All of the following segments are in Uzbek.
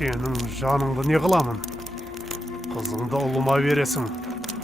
Senin canыңды не қыламын? Қызыңды ұлыма бересің.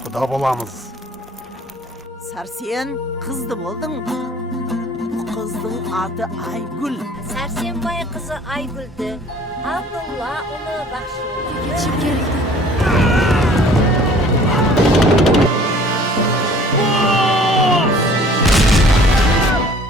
Құда боламыз. сарсен қызды болдың қыздың аты айгүл сәрсенбай қызы айгүлді абдулла ұлы бақшы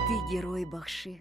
Ты герой бақшы.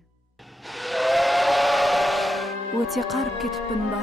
Өте qarib ketibman ba?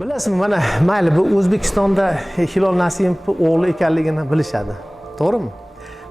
Bilasizmi mana mayli bu o'zbekistonda hilol nasimovni o'g'li ekanligini bilishadi. To'g'rimi?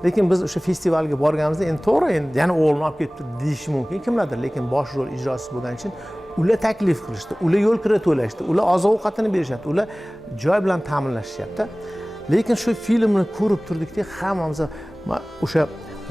Lekin biz o'sha festivalga borganimizda endi to'g'ri endi yana o'g'lini olib ketdi deyishi mumkin kimlardir. Lekin bosh rol ijrochisi bo'lgani uchun ular taklif qilishdi ular yo'l kira to'lashdi ular oziq ovqatini berishyapti ular joy bilan ta'minlashyapti. Lekin shu filmni ko'rib turdikda hammamiz o'sha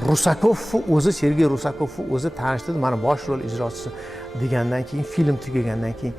rusakovni o'zi sergey rusakovni o'zi tanishtirdi mana bosh rol ijrochisi degandan keyin film tugagandan keyin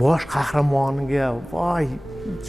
bosh qahramoniga voy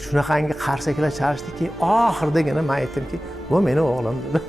shunaqangi qarsaklar chalishdi oxiridagina man aytdimki bu meni o'g'lim dedi.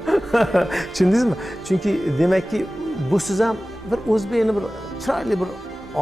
Tushundingizmi? Chunki demakki bu siz ham bir o'zbekni bir chiroyli bir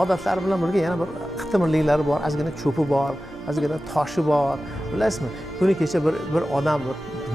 odatlari bilan birga yana bir qitimirliklari bor ozgina cho'pi bor ozgina toshi bor bilasizmi? Kuni kecha bir bir odam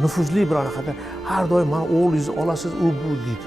nufuzli bir anaqada har doim mani o'g'lingizni olasiz u bu deydi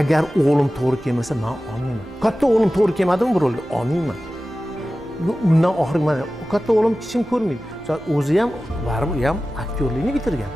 agar o'g'lim to'g'ri kelmasa man olmayman katta o'g'lim to'g'ri kelmadimi bu rolga olmayman undan oxirgi katta o'g'lim hech kim ko'rmaydi o'zi ham baribir u ham aktyorlikni bitirgan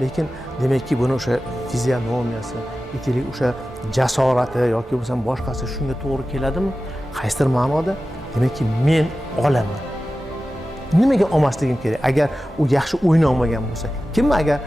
lekin demakki buni o'sha fizionomiyasi aytaylik o'sha jasorati yoki bo'lmasam boshqasi shunga to'g'ri keladimi qaysidir ma'noda. Demakki men olaman nimaga olmasligim kerak? Agar u yaxshi o'ynolmagan bo'lsa kim agar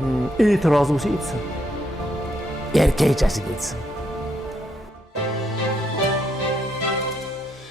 mm, e'tirozi bo'lsa aytsin. Erkakchasiga aytsin